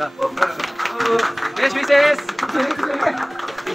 देश विशेष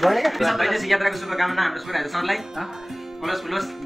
वैदेशिक यात्राको शुभकामना हाम्रो छोराहरू सरलाई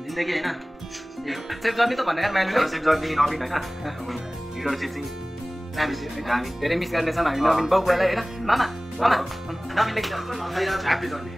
जिन्दगी होइन सेफ जर्नी त भने यार सेफ जर्नी नवीन होइन लिडरसिप चाहिँ धेरै मिस गर्नेछौँ हामी नवीन बाबुलाई होइन मामा मामा नवीनले? ह्याप्पी जर्नी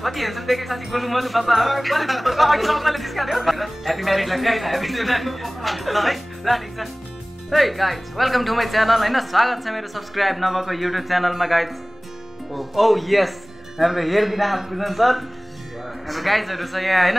कति हेर्छन् देखेको साथी गोलु मोलु बाबा अघिसम्म कसले जिस्कायो ह्याप्पी म्यारिड लाग्छ होइन ह्याप्पी ल है ल ठिक छ है guys welcome to my channel होइन स्वागत छ मेरो सब्सक्राइब नभएको युट्युब च्यानलमा गाइज ओ ओ यस हाम्रो हेरिदिन पुजन सर हाम्रो गाइजहरू छ यहाँ होइन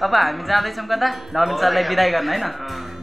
अब हामी जाँदैछौँ कता नवीन सरलाई बिदाई गर्न होइन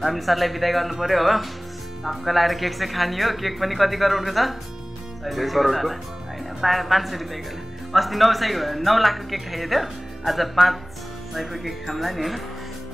नवीन सरलाई बिदाई गर्नु पऱ्यो हो टक्क लगाएर केक चाहिँ खाने हो केक पनि कति करोडको छ पाँच सय रुपियाँको अस्ति नौ सय नौ लाखको केक खाइएको थियो। आज पाँच सयको केक खाम्ला नि होइन?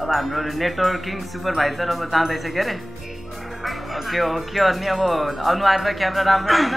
अब हाम्रो नेटवर्किङ सुपरभाइजर अब जाँदैछ के अरे? के हो के गर्ने अब अनुहार र क्यामेरा राम्रो होइन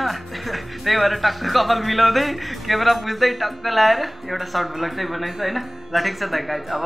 त्यही भएर टक्क कपाल मिलाउँदै क्यामेरा बुझ्दै टक्क लाएर एउटा सर्ट भ्लग चाहिँ बनाइन्छ होइन? ल ठिक छ त गाइज अब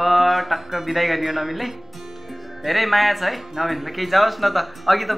टक्क बिदाई गर्ने हो नवीनले। धेरै माया छ है नवीनलाई केही जाओस् न त। अघि त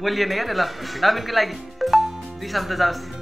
बोलिएन क्या ल नवीनको लागि दुई शब्द जाओस्।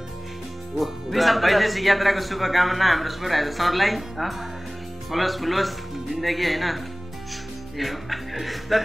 वैदेशिक यात्राको शुभकामना हाम्रो छोराहरू सरलाई हँ? प्लस प्लस जिन्दगी होइन।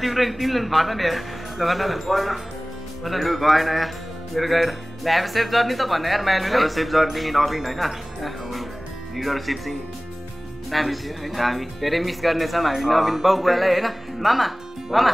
तिम्रो नि तिमीले पनि भन नि गएन यार। मेरो गएर सेफ जर्नी त भन यार मायालुले। सेफ जर्नी नवीन होइन। लिडरसिप चाहिँ दामी थियो होइन। दामी। धेरै मिस गर्नेछौँ हामी नवीन बाबुलाई होइन। मामा मामा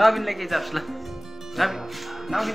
नवीनले केही जाओस् ल। नवीन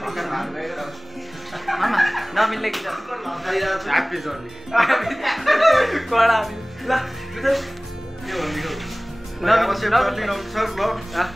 अँ,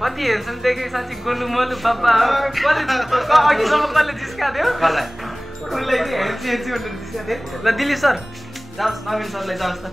कति हेर्छन् देखेको साथी गोलु मोलु बाबा अघिसम्म कसले जिस्काएको थियो उसले नि हेर्छु हेर्छु भनेर जिस्काएको थियो ल दिलीप सर जाओस् नवीन सरलाई जाओस् त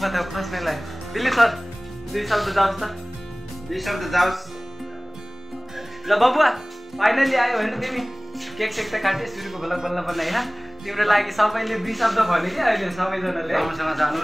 म त सर दुई जाओस् त दुई जाओस् ल बबुवा फाइनली आयो होइन तिमी। केक सेक त काट्यो सुरुको बेला बल्ल बल्ल होइन? तिम्रो लागि सबैले दुई शब्द भन्यो कि अहिले सबैजनाले? राम्रोसँग जानु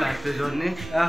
अँ,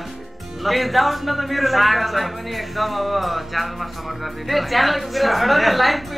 के जाओस् न त मेरो लागि पनि एकदम अब च्यानलमा सपोर्ट गरिदिनु च्यानलको कुरा लाइभको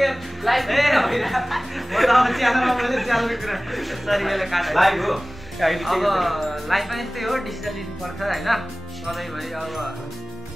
लाइभ ए होइन। म त अब च्यानलमा मैले च्यानलको कुरा सरी यसले काट लाइभ हो। अब लाइफ पनि यस्तै हो डिसिजन लिनुपर्छ होइन? सधैँभरि अब।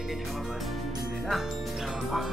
एकै ठाउँमा बस्नु होइन?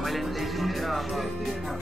मैले चाहिँ सोचेर अब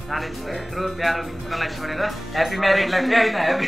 जाने छु यत्रो प्यारो मित्रलाई छोडेर ह्याप्पी म्यारिड लाग्छ होइन ह्याप्पी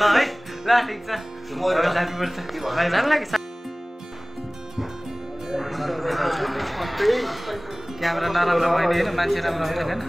ल है ल ठिक छ। अब जानुपर्छ जानु लागि क्यामेरा नराम्रो मैले होइन? मान्छे राम्रो आउँछ होइन?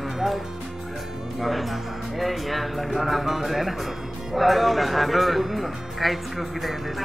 हाम्रो काइजको बिदाई हुँदैछ।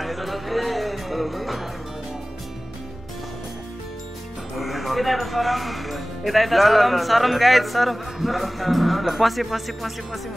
यता यता सरम सरम गाइज सरम ल पसे पसे पसे पसे म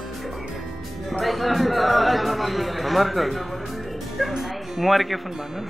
फोन भन्नु न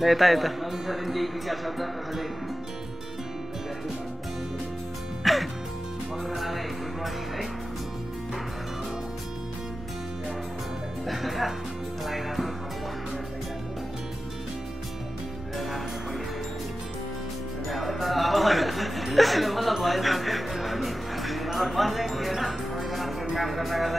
ल यता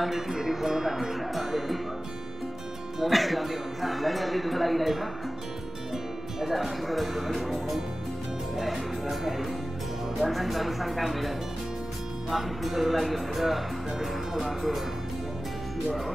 उहाँले धेरै अलिअलि मोबाइल चलाउँदै हुन्छ। हामीलाई अलिक दुःख लागिरहेको छ। जान्छन् जानुसँग काम भइरहेको आफ्नो फ्युचरको लागि भनेर उहाँको हो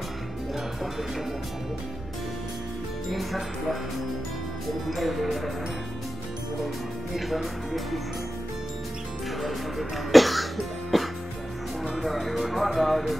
र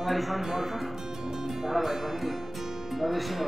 अगाडिसम्म बढ्छ टाढा भए पनि नबिर्सिनु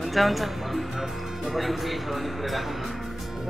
हुन्छ हुन्छ। न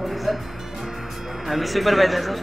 ओके सर हामी सुपरभाइजर सर?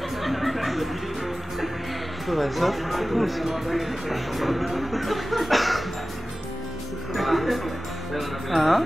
अँ।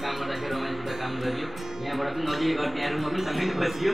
काम गर्दाखेरि काम गरियो यहाँबाट पनि नजिकै त्यहाँ रुममा पनि सँगै बसियो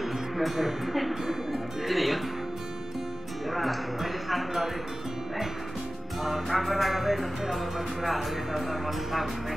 गर्दा गर्दै जस्तै अब कति कुराहरू यताउता मनमुटाव हुँदै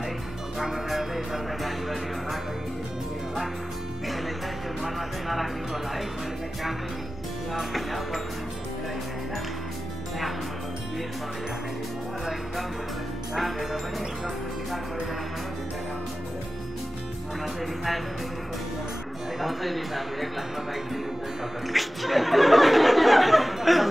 है काम गर्दा गर्दै यताउता गाली गर्ने होला कहिले त्यसले चाहिँ त्यो मनमा चाहिँ नराख्नु होला है मैले चाहिँ काम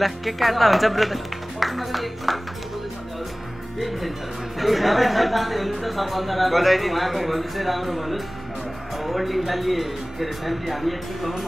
ल के काट्दा हुन्छ ब्रदर उहाँको भविष्य राम्रो भन्नुहोस्। अब के अरे फ्यामिली हामी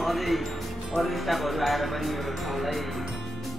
अझै अरू स्टाफहरू आएर पनि यो ठाउँलाई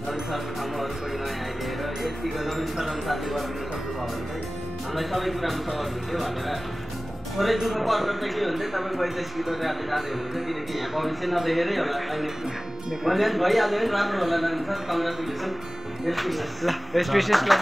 नवीन सरको ठाउँमा अरू नयाँ आइदिएर यतिको नवीन सर अनुसारले गरिदिनु सक्नुभयो भने चाहिँ हामीलाई सबै कुरामा सहज हुन्थ्यो भनेर थोरै दुःख पर्दा चाहिँ के हुन्छ तपाईँ वैदेशिक राति जाँदै हुनुहुन्छ किनकि यहाँ भविष्य नदेखेरै होला अहिले भने भइहाल्यो भने राम्रो होला नवीन सर कङ्ग्रेचुलेसन।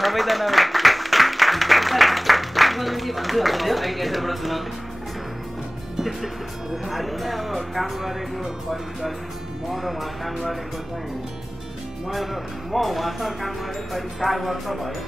सबैजना आइडियाबाट सुनाउनु हामी चाहिँ अब काम गरेको करिब म र उहाँ काम गरेको चाहिँ म म उहाँसँग काम गरेको करिब चार वर्ष भयो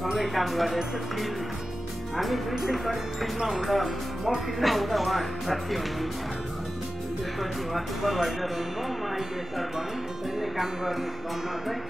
सँगै काम गरेको छ फिल्ड हामी दुई दिन करिब फिल्डमा हुँदा म फिल्डमा हुँदा उहाँ साथी हुनुहुन्छ त्यसपछि उहाँ सुपरभाइजर हुनुभयो म आइपिएसआर भएँ त्यसरी नै काम गर्ने क्रममा चाहिँ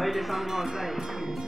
अहिलेसम्म चाहिँ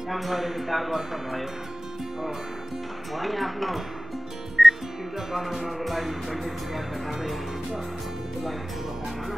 काम गरेको चार वर्ष भयो उहाँ आफ्नो फ्युचर बनाउनको लागि कहिले सिकाएर जाँदै हुनुहुन्छ त्यसको लागि शुभकामना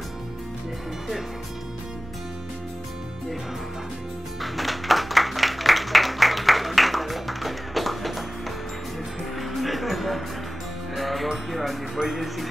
के भन्ने वैदेशिक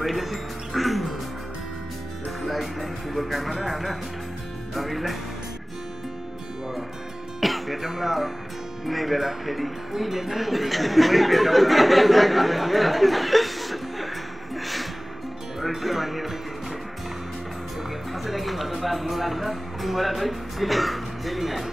वैदेशिक त्यसको लागि चाहिँ शुभकामना होइन? नवीनलाई। भेटौँला कुनै बेला फेरि उही भेटौँला अरू के भन्ने। कसैलाई भन्नु पाए नलाग्छ तिमीबाट चाहिँ सेलिङ सेलिङ आयो।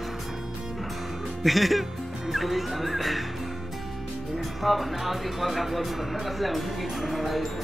छ भन्दा अब त्यो कल काम गर्नु भन्दा कसैलाई हुन्छ केही भन्नु नलागेको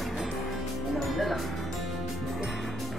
भन्दा हुन्छ ल।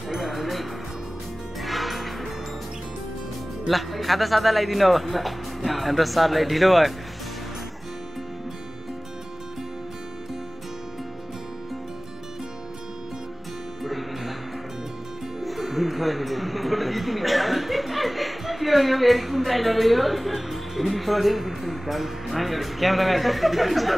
त्यही भएर चाहिँ ल खाँदा सादा लगाइदिनु अब। हाम्रो सरलाई ढिलो भयो।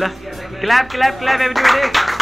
ल क्ल्याप क्ल्याप क्ल्याप एभ्रीबडी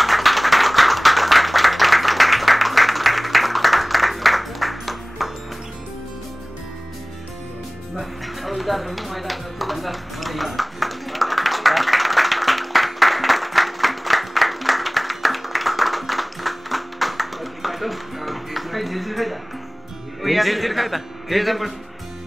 झिरझिर खै त यतापट्टि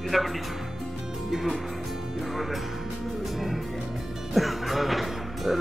यतापट्टि छ इब्रु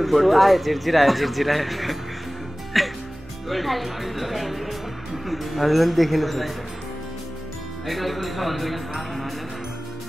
इब्रु आयो झिरझिर आयो झिरझिर आयो हामीलाई पनि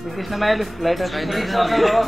देखेन लाइटर यहाँ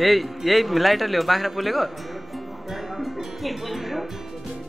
यही यही लाइटरले हो बाख्रा पोलेको?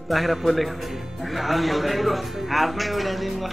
बाख्रा पोलेको। हातमै उडाइदिउँ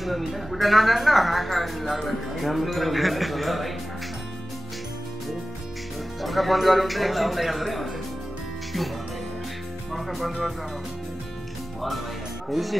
म खुट्टा खुट्टा खुट्टा नजान्न आँखा लाग्ला पङ्खा बन्द गरौँ त एकछिन पङ्खा बन्द गर्दा हुन्छ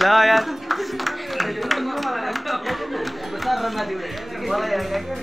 ल यार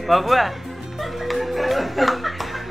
बाबुआ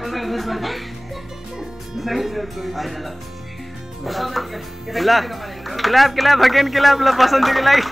ल क्लाब क्लाब अगेन क्लाब ल बसन्तीको लागि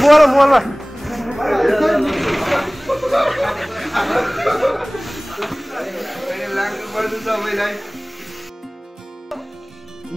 बोल बोल। अहिले लाग्नु पर्छ सबैलाई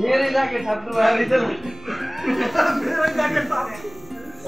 मेरै ज्याकेट छाप्नु भयो ल का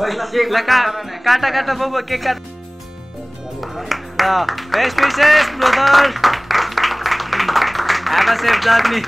काटा काटा बाबू केक काटा। Best wishes brother have a safe journey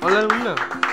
Hola, Luna.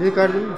यो काटिदिनु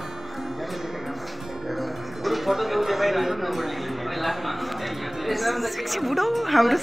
सेक्सी बुढो हाम्रो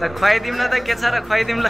ल खुवाइदिउँ न त के छ र खुवाइदिउँ ल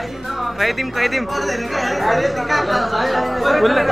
खुवाइदिउँ खुवाइदिउँ। उसले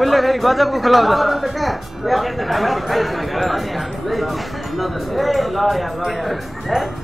उसले फेरि गजबको खुलाउँछ।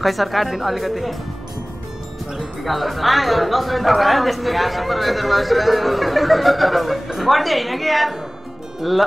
खै सर काटिदिनु अलिकति। ल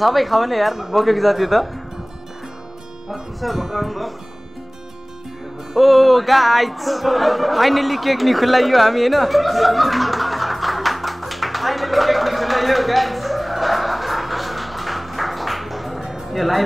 सबै खाउने यार बोकेको जति त ओ गाइज फाइनली केक नि खुलाइयो हामी होइन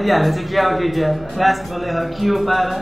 यो चाहिँ के हो के क्या फ्ल्यास बोले के हो पारा?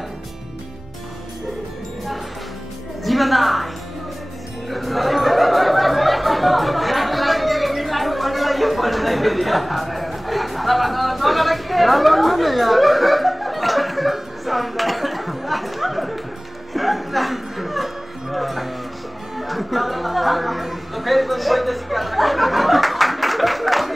ください。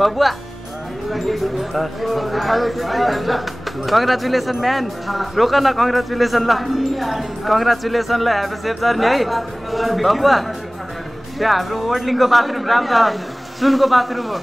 बबुआ कङ्ग्रेचुलेसन म्यान रोक न कङ्ग्रेचुलेसन ल कङ्ग्रेचुलेसन ल हेभ सेफ जर्नी है बबुआ त्यो हाम्रो ओर्लिङको बाथरुम राम्रो सुनको बाथरुम हो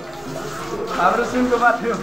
हाम्रो सुनको बाथरुम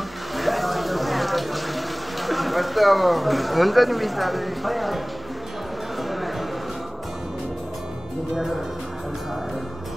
हुन्छ नि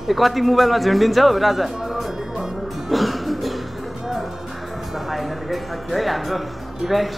ए कति मोबाइलमा झुन्डिन्छ हौ राजा? है हाम्रो इभेन्ट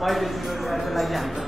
पहिलेको लागि हाम्रो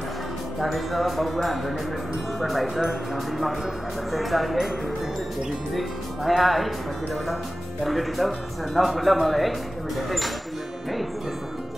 जाँदैछ। बबुवा हाम्रो नेटवर्किङ सुपरभाइजर सेक्टर है धेरै धेरै नयाँ है कतिवटा नभुल मलाई है तिमीले चाहिँ